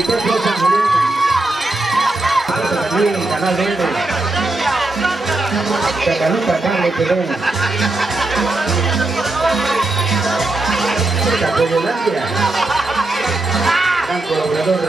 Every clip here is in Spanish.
Comité Pro San Julián. Aquí en Canal Verde. Chacaluca, acá le quedó. Chacoyolandia. Gran colaborador.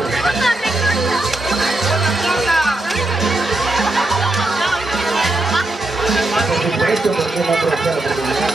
Por supuesto, porque no aprovechar la oportunidad.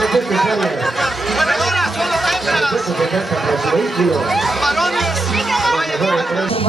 Hay que escucharle. Después se por su vehículo. Los mejores precios.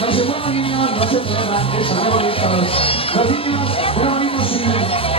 No se muevan niños, no se muevan, eso, qué bonitos. Los niños, una manita sí,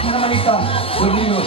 una manita, los niños.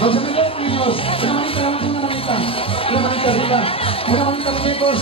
No se muevan niños, una manita, una manita, una manita arriba, una manita muñecos.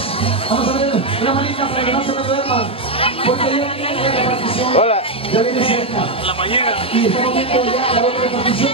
Vamos a ver, una manita para que no se me duerman, porque ya viene la repartición, ya viene cerca. Y estamos viendo ya la otra repartición,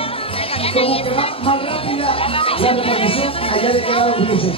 como que va más rápida la repartición allá de cada fíjense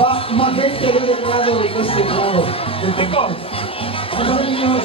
va más gente de este lado y de este lado del a ver niños,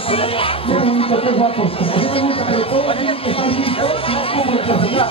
qué bonito, qué guapos. Así me gusta, pero todos tienen que estar listos como el profesor.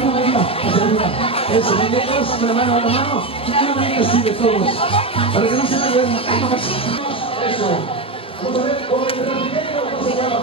Una manita. Eso, muñecos, con la mano a la mano. Una manita así de todos. Para que no se me duerman. Ahí nomás. Eso. No se llama.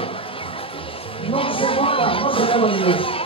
No se mueva, no se llama niños.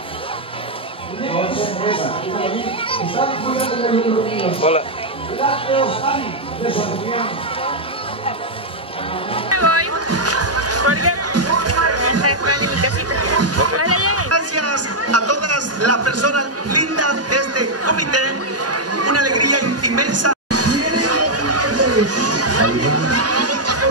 Hola.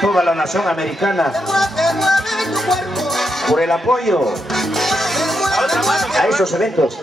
Toda la nación americana por el apoyo a estos eventos.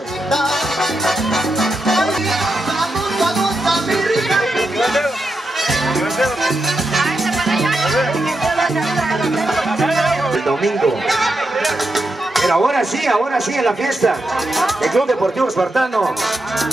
Domingo. Pero ahora sí, ahora sí en la fiesta. El Club Deportivo Espartano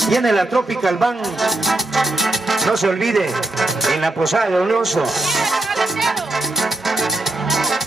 tiene la Tropical Band. No se olvide, en la Posada de Olioso.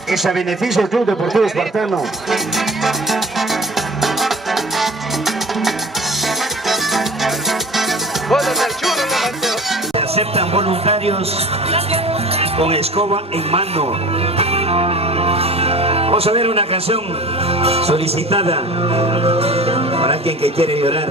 Es a beneficio del Club Deportivo Espartano. Aceptan voluntarios con escoba en mano. Vamos a ver una canción solicitada para alguien que quiere llorar.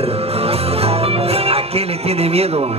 ¿A qué le tiene miedo?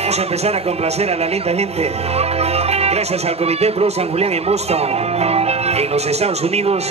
Vamos a empezar a complacer a la linda gente. Gracias al Comité Pro San Julián en Boston, en los Estados Unidos.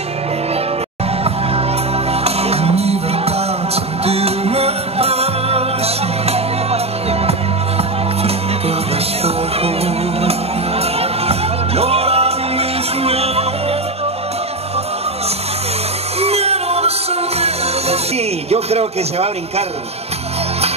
Sí, yo creo que se va a brincar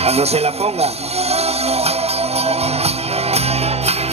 cuando se la ponga.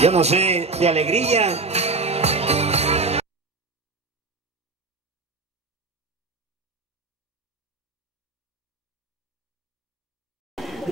Yo no sé, de alegría.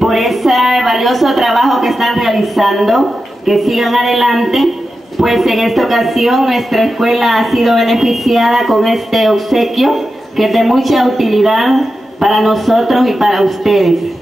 por ese valioso trabajo que están realizando, que sigan adelante, pues en esta ocasión nuestra escuela ha sido beneficiada con este obsequio que es de mucha utilidad para nosotros y para ustedes.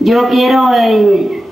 Yo quiero en,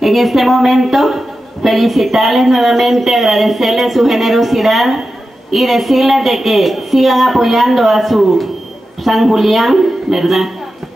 en este momento felicitarles nuevamente, agradecerles su generosidad y decirles de que sigan apoyando a su San Julián, ¿verdad?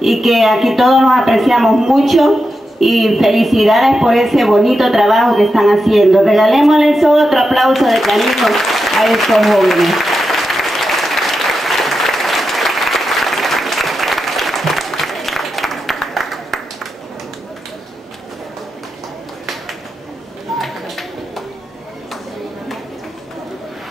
Y que aquí todos nos apreciamos mucho y felicidades por ese bonito trabajo que están haciendo. Regalémosles otro aplauso de cariño a estos jóvenes.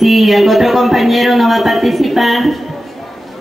Si algún otro compañero no va a participar,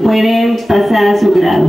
pueden pasar a su grado.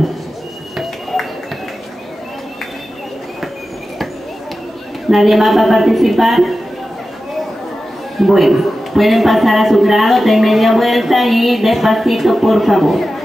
¿Nadie más va a participar? Bueno, pueden pasar a su grado, den media vuelta y despacito, por favor.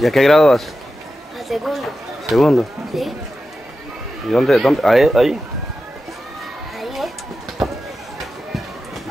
¿Y a qué grado vas? A segundo. Segundo. Sí. ¿Y dónde? dónde? Ahí, ahí. Ahí.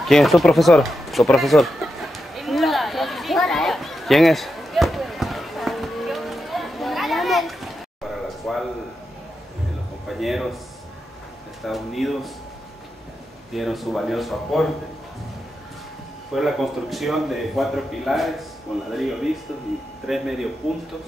¿Quién es tu profesor? ¿Tu profesor? Profesora, ¿eh? ¿Quién es? Para la cual eh, los compañeros de Estados Unidos dieron su valioso aporte. Fue la construcción de cuatro pilares con ladrillo visto y tres medio puntos.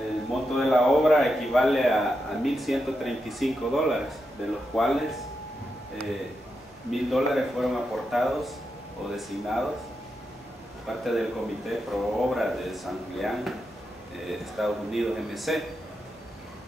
El monto de la obra equivale a, a 1.135 dólares, de los cuales eh, 1.000 dólares fueron aportados o designados parte del Comité Pro Obra de San Julián, eh, Estados Unidos, MC.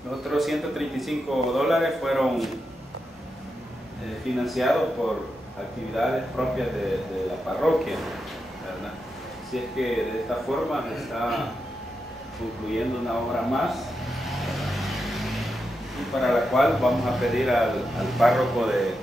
Los otros 135 dólares fueron eh, financiados por actividades propias de, la parroquia. ¿verdad? Así es que de esta forma está concluyendo una obra más y para la cual vamos a pedir al, al párroco de,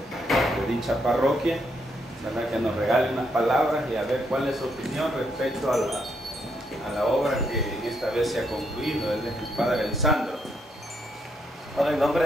dicha parroquia que nos regale unas palabras y a ver cuál es su opinión respecto a la, a la obra que esta vez se ha concluido. Él es el padre Elsandro. Bueno, en nombre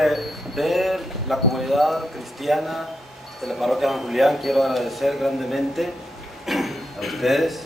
de la comunidad cristiana de la parroquia San Julián, quiero agradecer grandemente a ustedes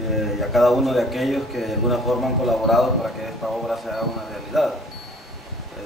eh, y a cada uno de aquellos que de alguna forma han colaborado para que esta obra sea una realidad.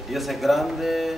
Dios es grande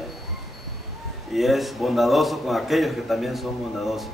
y es bondadoso con aquellos que también son bondadosos.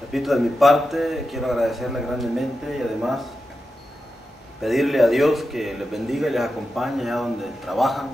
Repito, de mi parte, quiero agradecerle grandemente y además pedirle a Dios que les bendiga y les acompañe allá donde trabajan,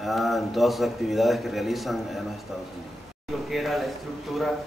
en todas sus actividades que realizan en los Estados Unidos. Lo que era la estructura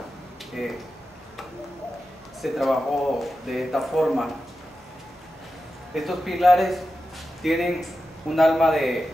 eh, se trabajó de esta forma. Estos pilares tienen un alma de,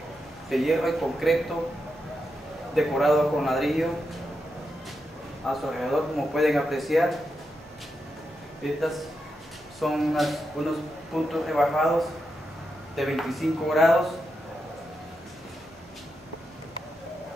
de hierro y concreto decorado con ladrillo a su alrededor como pueden apreciar. Estas son unas- unos puntos rebajados de 25 grados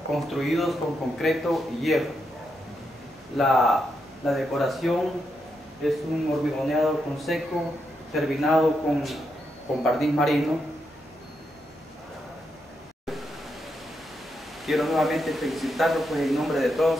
construidos con concreto y hierro. La, la decoración es un hormigoneado con seco, terminado con, con marino. Quiero nuevamente felicitarlos pues, en nombre de todos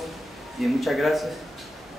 y muchas gracias.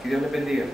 Que Dios les bendiga.